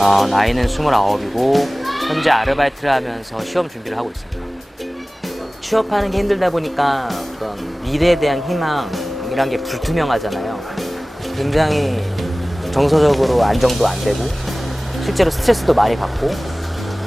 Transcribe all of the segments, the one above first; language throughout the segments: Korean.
어, 나이는 29이고 현재 아르바이트를 하면서 시험 준비를 하고 있습니다. 취업하는 게 힘들다 보니까 그런 미래에 대한 희망이란 게 불투명하잖아요. 굉장히 정서적으로 안정도 안 되고 실제로 스트레스도 많이 받고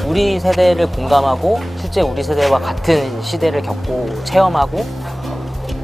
우리 세대를 공감하고 실제 우리 세대와 같은 시대를 겪고 체험하고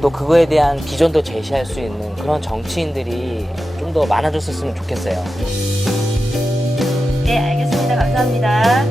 또 그거에 대한 비전도 제시할 수 있는 그런 정치인들이 좀 더 많아졌었으면 좋겠어요. 네, 알겠습니다. 감사합니다.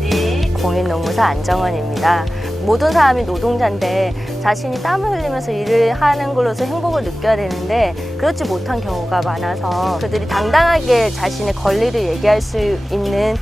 네. 공인노무사 안정원입니다. 모든 사람이 노동자인데 자신이 땀을 흘리면서 일을 하는 걸로서 행복을 느껴야 되는데 그렇지 못한 경우가 많아서 그들이 당당하게 자신의 권리를 얘기할 수 있는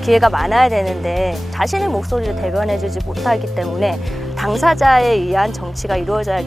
기회가 많아야 되는데 자신의 목소리를 대변해주지 못하기 때문에 당사자에 의한 정치가 이루어져야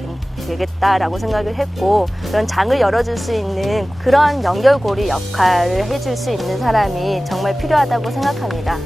되겠다라고 생각을 했고 그런 장을 열어줄 수 있는 그런 연결고리 역할을 해줄 수 있는 사람이 정말 필요하다고 생각합니다.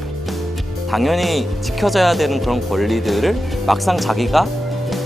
당연히 지켜져야 되는 그런 권리들을 막상 자기가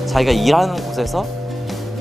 자기가 일하는 곳에서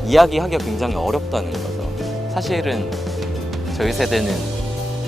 이야기하기가 굉장히 어렵다는 거죠. 사실은 저희 세대는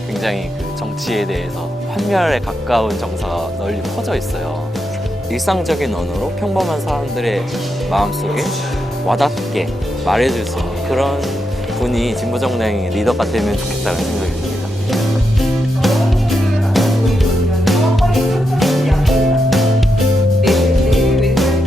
굉장히 그 정치에 대해서 환멸에 가까운 정서가 널리 퍼져 있어요. 일상적인 언어로 평범한 사람들의 마음속에 와닿게 말해줄 수 있는 그런 분이 진보정당의 리더가 되면 좋겠다는 생각이 듭니다.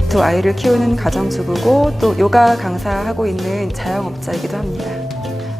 두 아이를 키우는 가정주부고 또 요가 강사하고 있는 자영업자이기도 합니다.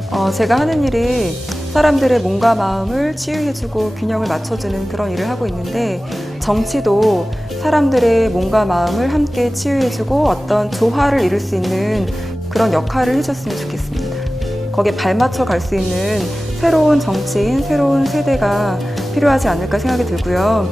어, 제가 하는 일이 사람들의 몸과 마음을 치유해주고 균형을 맞춰주는 그런 일을 하고 있는데 정치도 사람들의 몸과 마음을 함께 치유해주고 어떤 조화를 이룰 수 있는 그런 역할을 해줬으면 좋겠습니다. 거기에 발맞춰 갈 수 있는 새로운 정치인, 새로운 세대가 필요하지 않을까 생각이 들고요.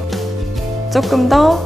조금 더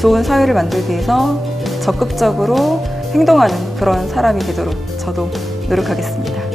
좋은 사회를 만들기 위해서 적극적으로 행동하는 그런 사람이 되도록 저도 노력하겠습니다.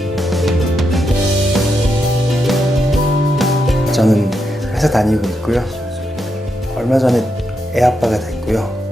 저는 회사 다니고 있고요. 얼마 전에 애 아빠가 됐고요.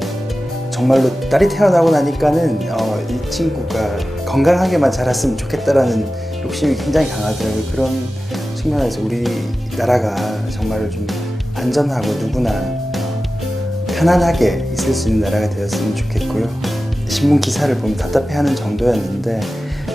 정말로 딸이 태어나고 나니까는 어, 이 친구가 건강하게만 자랐으면 좋겠다라는 욕심이 굉장히 강하더라고요. 그런 측면에서 우리나라가 정말 좀 안전하고 누구나 어, 편안하게 있을 수 있는 나라가 되었으면 좋겠고요. 신문 기사를 보면 답답해하는 정도였는데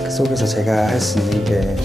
그 속에서 제가 할 수 있는 게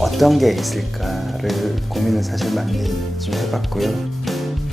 어떤 게 있을까를 고민을 사실 많이 좀 해봤고요.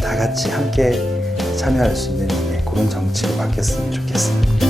다 같이 함께 참여할 수 있는 네, 그런 정치로 바뀌었으면 좋겠습니다.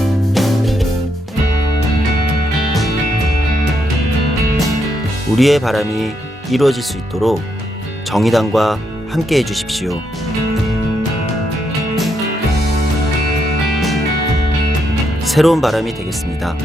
우리의 바람이 이루어질 수 있도록 정의당과 함께 해주십시오. 새로운 바람이 되겠습니다.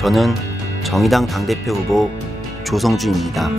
저는 정의당 당대표 후보 조성주입니다.